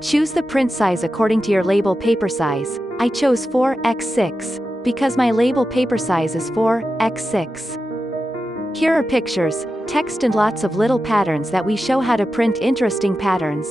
Choose the print size according to your label paper size. I chose 4x6, because my label paper size is 4x6. Here are pictures, text and lots of little patterns that we show how to print interesting patterns.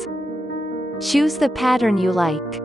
Choose the pattern you like.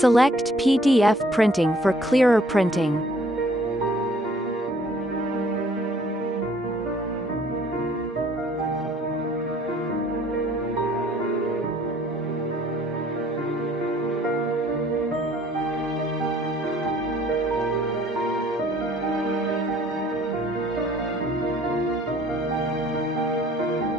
Select PDF printing for clearer printing.